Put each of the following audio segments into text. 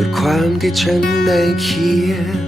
บทความที่ฉันได้เขียน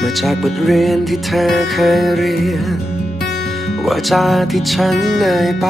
มาจากบทเรียนที่เธอเคยเรียนว่าจาที่ฉันเอ่ยไป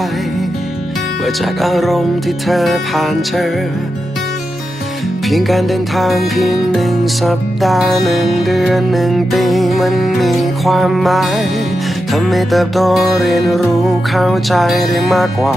ว่าจากอารมณ์ที่เธอผ่านเจอเพียงการเดินทางเพียงหนึ่งสัปดาห์หนึ่งเดือนหนึ่งปีมันมีความหมายทำให้เติบโตเรียนรู้เข้าใจได้มากกว่า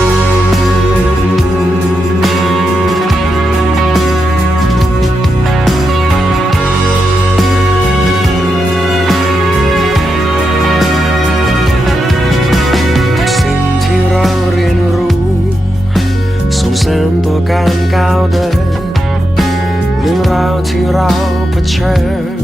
ราวที่เราเผชิญ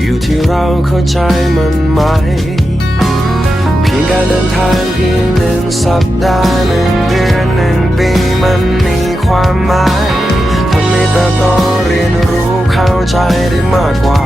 อยู่ที่เราเข้าใจมันไหม เพียงการเดินทางเพียงหนึ่งสัปดาห์หนึ่งเดือนหนึ่งปีมันมีความหมายทำให้เติบโตเรียนรู้เข้าใจได้มากกว่า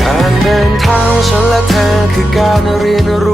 การเดินทางฉันและเธอคือการเรียนรู้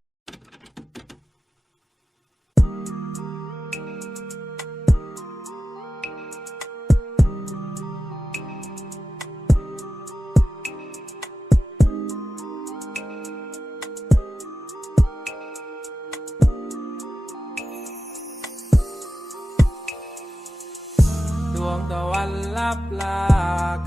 วันลับลา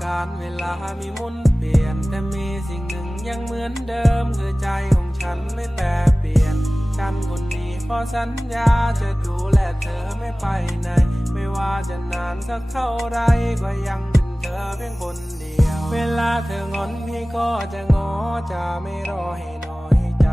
การเวลามีมุนเปลี่ยน แต่มีสิ่งหนึ่งยังเหมือนเดิม คือใจของฉันไม่แปรเปลี่ยน ฉันคนนี้ขอสัญญาจะดูแลเธอไม่ไปไหน ไม่ว่าจะนานสักเท่าไรก็ยังเป็นเธอเพียงคนเดียว เวลาเธองอนพี่ก็จะงอจะไม่รอให้น้อยใจ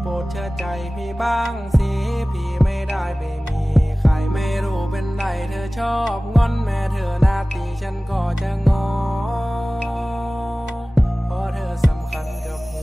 โปรดเชื่อใจพี่บ้างสิพี่ไม่ได้ไปมีใครไม่รู้ เป็นไรเธอชอบงอนแม่เธอหน้าตีฉันก็จะงอ เพราะเธอสำคัญกับหั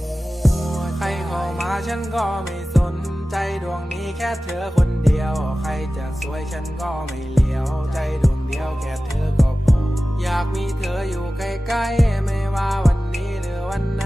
วใครเข้ามาฉันก็ไม่สนใจดวงนี้แค่เธอคนเดียว ใครจะสวยฉันก็ไม่เลี้ยว ใจดวงเดียวแค่เธอก็พอ อยากมีเธออยู่ใกล้ๆไม่ว่าวันนี้หรือวันไหน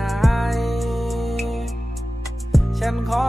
ฉันขอ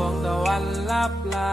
วงตะวันลับลา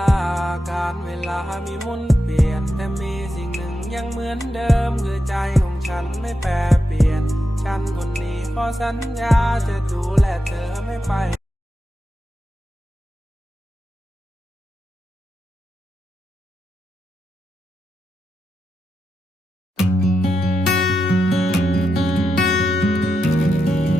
การเวลามีมุนเปลี่ยน แต่มีสิ่งหนึ่งยังเหมือนเดิม คือใจของฉันไม่แปรเปลี่ยน ฉันคนนี้ขอสัญญาจะดูแลเธอไม่ไป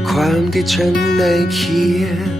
ทความที่ฉันได้เขียน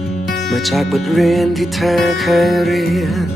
มาจากบทเรียนที่เธอเคยเรียน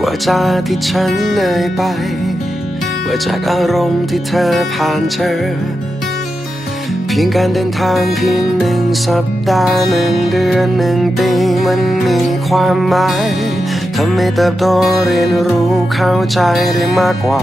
ว่าจาที่ฉันเอ่ยไปว่าจากอารมณ์ที่เธอผ่านเจอเพียงการเดินทางเพียงหนึ่งสัปดาห์หนึ่งเดือนหนึ่งปีมันมีความหมาย ทำให้เติบโตเรียนรู้เข้าใจได้มากกว่า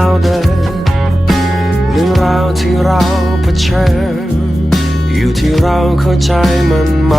าวเดินเรื่องราวที่เราเผชิญอยู่ที่เราเข้าใจมันไหม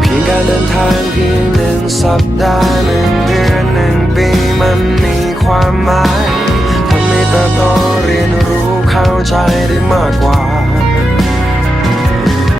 เพียงการเดินทางเพียงหนึ่งสัปดาห์หนึ่